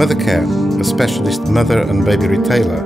Mothercare, a specialist mother and baby retailer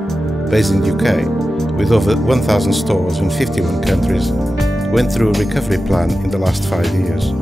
based in UK with over 1,000 stores in 51 countries, went through a recovery plan in the last five years.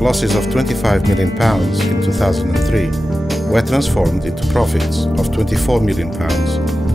Losses of £25 million in 2003 were transformed into profits of £24 million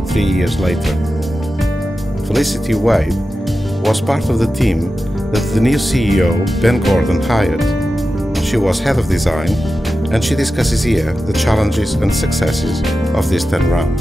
three years later. Felicity Wade was part of the team that the new CEO, Ben Gordon, hired. She was head of design and she discusses here the challenges and successes of this turnaround.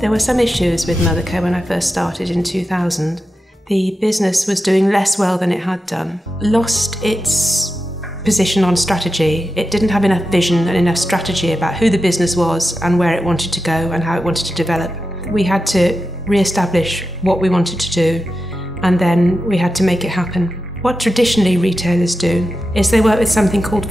There were some issues with Mothercare when I first started in 2000. The business was doing less well than it had done, lost its position on strategy. It didn't have enough vision and enough strategy about who the business was and where it wanted to go and how it wanted to develop. We had to re establish what we wanted to do and then we had to make it happen. What traditionally retailers do is they work with something called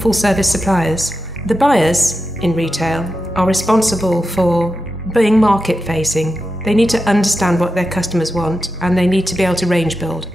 full service suppliers. The buyers in retail are responsible for being market facing. They need to understand what their customers want and they need to be able to range build.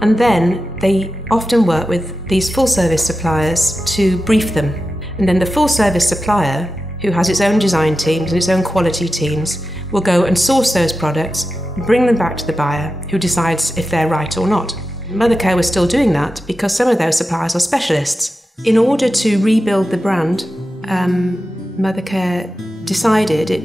And then they often work with these full service suppliers to brief them. And then the full service supplier, who has its own design teams and its own quality teams, will go and source those products, bring them back to the buyer, who decides if they're right or not. Mothercare was still doing that because some of those suppliers are specialists. In order to rebuild the brand, um, Mothercare decided it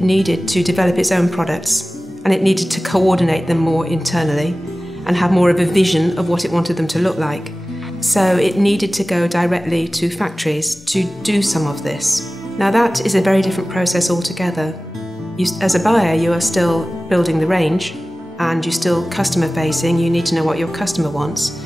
needed to develop its own products and it needed to coordinate them more internally and have more of a vision of what it wanted them to look like. So it needed to go directly to factories to do some of this. Now, that is a very different process altogether. You, as a buyer, you are still building the range and you're still customer facing, you need to know what your customer wants.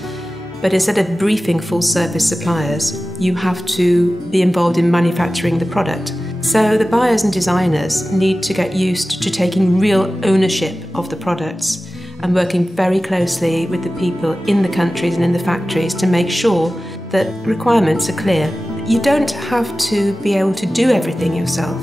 But instead of briefing full service suppliers, you have to be involved in manufacturing the product. So the buyers and designers need to get used to taking real ownership of the products and working very closely with the people in the countries and in the factories to make sure that requirements are clear. You don't have to be able to do everything yourself,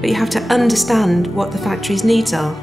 but you have to understand what the factory's needs are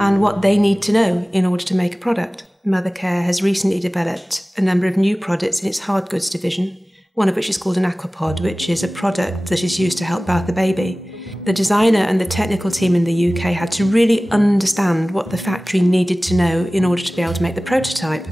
and what they need to know in order to make a product. Mothercare has recently developed a number of new products in its hard goods division, one of which is called an Aquapod, which is a product that is used to help bath the baby. The designer and the technical team in the UK had to really understand what the factory needed to know in order to be able to make the prototype.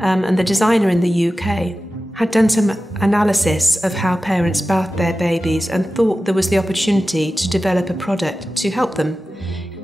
Um, and the designer in the UK had done some analysis of how parents bath their babies and thought there was the opportunity to develop a product to help them.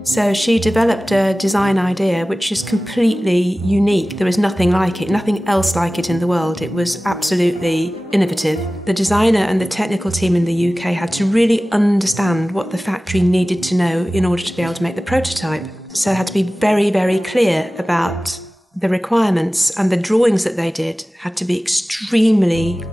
So she developed a design idea which is completely unique. There is nothing like it, nothing else like it in the world. It was absolutely innovative. The designer and the technical team in the UK had to really understand what the factory needed to know in order to be able to make the prototype. So had to be very, very clear about the requirements and the drawings that they did had to be extremely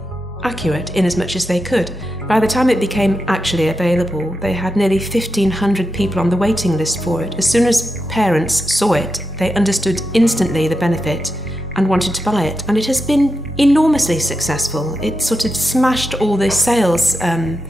accurate in as much as they could. By the time it became actually available, they had nearly 1,500 people on the waiting list for it. As soon as parents saw it, they understood instantly the benefit and wanted to buy it. And it has been enormously successful. It sort of smashed all the sales um,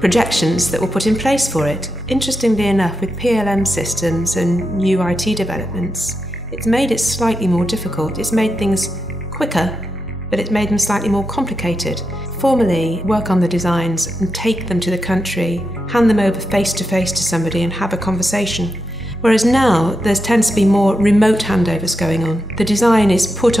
projections that were put in place for it. Interestingly enough, with PLM systems and new IT developments, it's made it slightly more difficult. It's made things quicker but it's made them slightly more complicated. Formerly work on the designs and take them to the country, hand them over face to face to somebody and have a conversation. Whereas now there tends to be more remote handovers going on. The design is put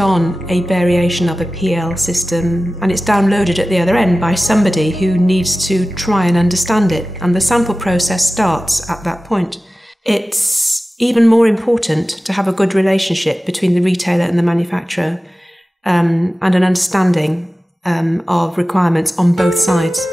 on a variation of a PL system and it's downloaded at the other end by somebody who needs to try and understand it, and the sample process starts at that point. It's even more important to have a good relationship between the retailer and the manufacturer um, and an understanding um, of requirements on both sides.